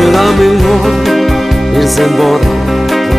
Será melhor ires embora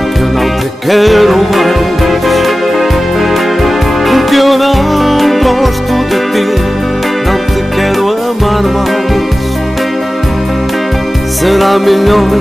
Porque eu não te quero mais. Porque eu não gosto de ti Não te quero amar mais. Será melhor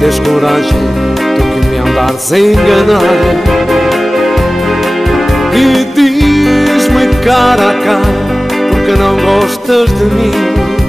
teres coragem Do que me andares a enganar. E diz-me cara a cara Porque não gostas de mim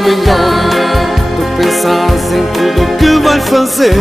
melhor tu pensares em tudo que vais fazer.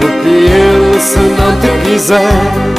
Porque ele se não te quiser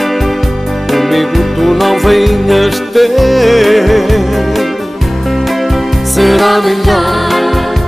Comigo tu não venhas ter. Será melhor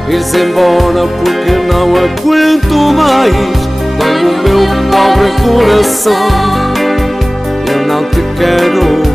ires embora porque não aguento mais. Tenho o meu pobre coração Eu não te quero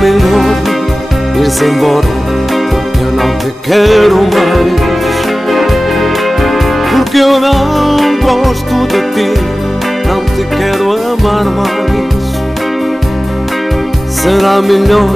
melhor ires embora Porque eu não te quero mais. Porque eu não gosto de ti Não te quero amar mais. Será melhor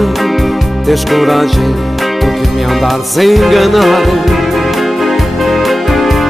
teres coragem Do que me andares a enganar.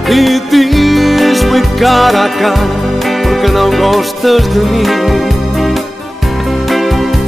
E diz-me cara a cara Porque não gostas de mim.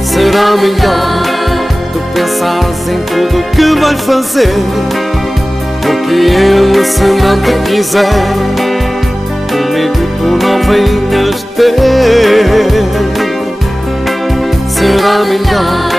Será melhor que vais fazer. Porque ele se não te quiser Comigo tu não venhas ter. Será melhor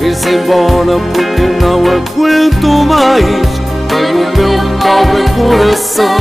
ires embora porque não aguento mais. Tenho o meu pobre coração.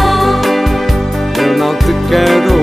Eu não te quero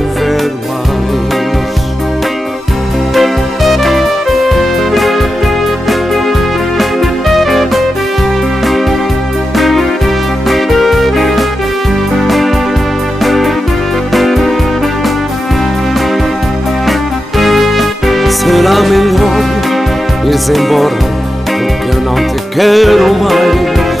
Será melhor ires embora Porque eu não te quero mais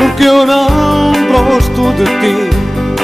Porque eu não gosto de ti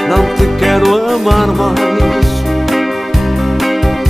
Não te quero amar mais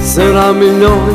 Será melhor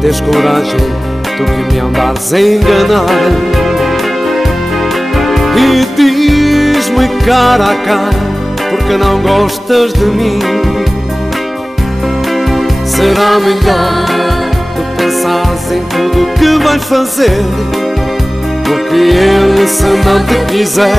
teres coragem Do que me andares a enganar E diz-me cara a cara Porque não gostas de mim Será melhor tu pensares em tudo que vais fazer. Porque ele se não te quiser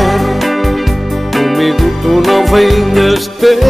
Comigo tu não venhas ter.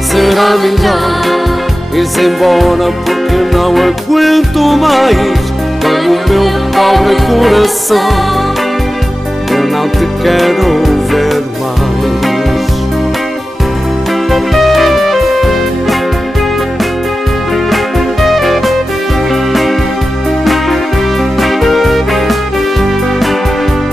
Será melhor ires embora porque não aguento mais. Tenho o meu pobre coração Eu não te quero ver